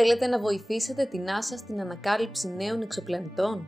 Θέλετε να βοηθήσετε την NASA στην ανακάλυψη νέων εξωπλανητών;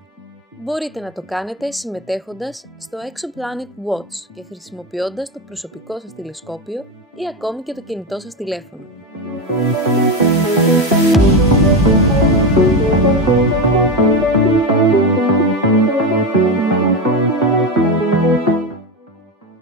Μπορείτε να το κάνετε συμμετέχοντας στο Exoplanet Watch και χρησιμοποιώντας το προσωπικό σας τηλεσκόπιο ή ακόμη και το κινητό σας τηλέφωνο.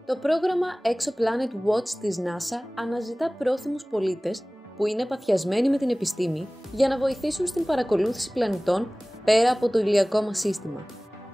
Το πρόγραμμα Exoplanet Watch της NASA αναζητά πρόθυμους πολίτες που είναι παθιασμένοι με την επιστήμη για να βοηθήσουν στην παρακολούθηση πλανητών πέρα από το ηλιακό μας σύστημα.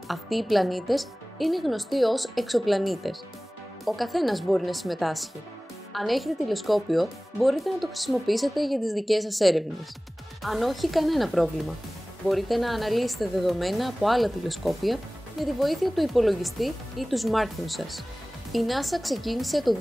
Αυτοί οι πλανήτες είναι γνωστοί ως εξωπλανήτες. Ο καθένας μπορεί να συμμετάσχει. Αν έχετε τηλεσκόπιο, μπορείτε να το χρησιμοποιήσετε για τις δικές σας έρευνες. Αν όχι, κανένα πρόβλημα. Μπορείτε να αναλύσετε δεδομένα από άλλα τηλεσκόπια με τη βοήθεια του υπολογιστή ή του smartphone σας. Η NASA ξεκίνησε το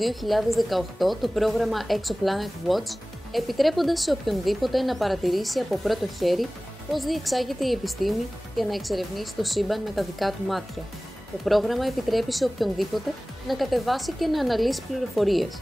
2018 το πρόγραμμα Exoplanet Watch, επιτρέποντας σε οποιονδήποτε να παρατηρήσει από πρώτο χέρι πώς διεξάγεται η επιστήμη για να εξερευνήσει το σύμπαν με τα δικά του μάτια. Το πρόγραμμα επιτρέπει σε οποιονδήποτε να κατεβάσει και να αναλύσει πληροφορίες.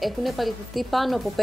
Έχουν επαληθευτεί πάνω από 5.000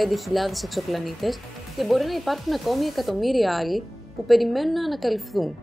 εξωπλανήτες και μπορεί να υπάρχουν ακόμη εκατομμύρια άλλοι που περιμένουν να ανακαλυφθούν.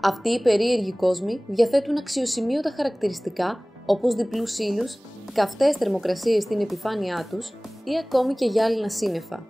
Αυτοί οι περίεργοι κόσμοι διαθέτουν αξιοσημείωτα χαρακτηριστικά όπως διπλούς ήλιους, καυτές θερμοκρασίες στην επιφάνειά τους ή ακόμη και γυάλινα σύννεφα.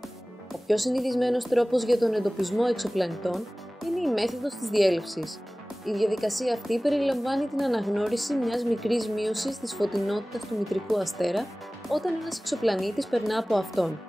Ο πιο συνηθισμένος τρόπος για τον εντοπισμό εξωπλανητών είναι η μέθοδος της διέλευσης. Η διαδικασία αυτή περιλαμβάνει την αναγνώριση μιας μικρής μείωσης της φωτεινότητας του μητρικού αστέρα όταν ένας εξωπλανήτης περνά από αυτόν.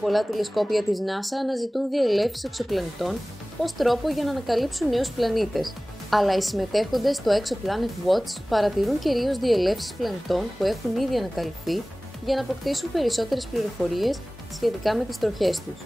Πολλά τηλεσκόπια της NASA αναζητούν διελεύσεις εξωπλανητών ως τρόπο για να ανακαλύψουν νέους πλανήτες, αλλά οι συμμετέχοντες στο Exoplanet Watch παρατηρούν κυρίως διελεύσεις πλανητών που έχουν ήδη ανακαλυφθεί για να αποκτήσουν περισσότερες πληροφορίες σχετικά με τις τροχές τους.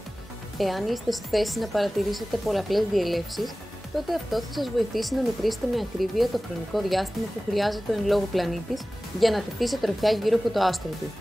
Εάν είστε σε θέση να παρατηρήσετε πολλαπλές διελεύσεις, τότε αυτό θα σας βοηθήσει να μετρήσετε με ακρίβεια το χρονικό διάστημα που χρειάζεται ο εν λόγω πλανήτης για να τεθεί σε τροχιά γύρω από το άστρο του.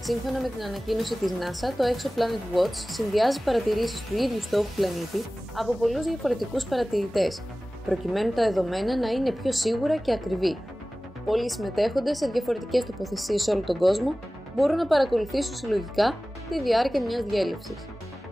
Σύμφωνα με την ανακοίνωση της NASA, το Exoplanet Watch συνδυάζει παρατηρήσεις του ίδιου στόχου πλανήτη από πολλούς διαφορετικούς παρατηρητές, προκειμένου τα δεδομένα να είναι πιο σίγουρα και ακριβή. Πολλοί συμμετέχοντες σε διαφορετικές τοποθεσίες σε όλο τον κόσμο μπορούν να παρακολουθήσουν συλλογικά τη διάρκεια μιας διέλευσης.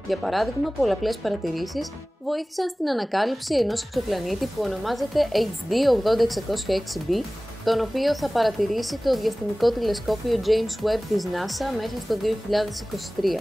Για παράδειγμα, πολλαπλές παρατηρήσεις βοήθησαν στην ανακάλυψη ενός εξωπλανήτη που ονομάζεται HD 80606b, τον οποίο θα παρατηρήσει το διαστημικό τηλεσκόπιο James Webb της NASA μέσα στο 2023.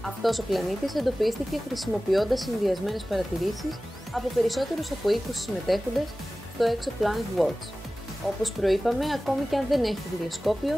Αυτός ο πλανήτης εντοπίστηκε χρησιμοποιώντας συνδυασμένες παρατηρήσεις από περισσότερους από 20 συμμετέχοντες στο Exoplanet Watch. Όπως προείπαμε, ακόμη και αν δεν έχετε τηλεσκόπιο,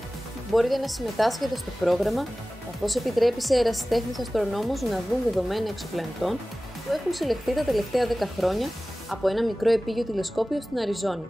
μπορείτε να συμμετάσχετε στο πρόγραμμα, καθώς επιτρέπει σε ερασιτέχνες αστρονόμους να δουν δεδομένα εξωπλανητών που έχουν συλλεχθεί τα τελευταία 10 χρόνια από ένα μικρό επίγειο τηλεσκόπιο στην Αριζόνη.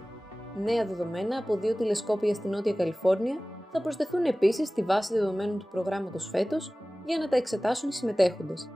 Νέα δεδομένα από δύο τηλεσκόπια στη Νότια Καλιφόρνια θα προσθεθούν επίσης στη βάση δεδομένων του προγράμματος φέτος για να τα εξετάσουν οι συμμετέχοντες.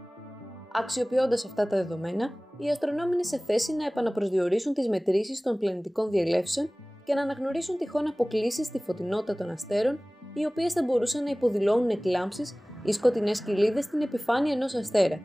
Αξιοποιώντας αυτά τα δεδομένα, οι αστρονόμοι είναι σε θέση να επαναπροσδιορίσουν τις μετρήσεις των πλανητικών διελεύσεων και να αναγνωρίσουν τυχόν αποκλήσεις στη φωτεινότητα των αστέρων, οι οποίες θα μπορούσαν να υποδηλώνουν εκλάμψεις ή σκοτεινές κοιλίδες στην επιφάνεια ενός αστέρα.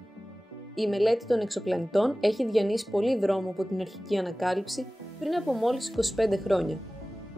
Η μελέτη των εξωπλανητών έχει διανύσει πολύ δρόμο από την αρχική ανακάλυψη πριν από μόλις 25 χρόνια.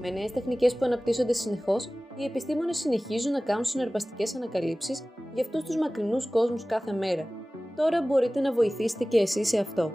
Με νέες τεχνικές που αναπτύσσονται συνεχώς, οι επιστήμονες συνεχίζουν να κάνουν συναρπαστικές ανακαλύψεις για αυτούς τους μακρινούς κόσμους κάθε μέρα. Τώρα μπορείτε να βοηθήσετε και εσείς σε αυτό.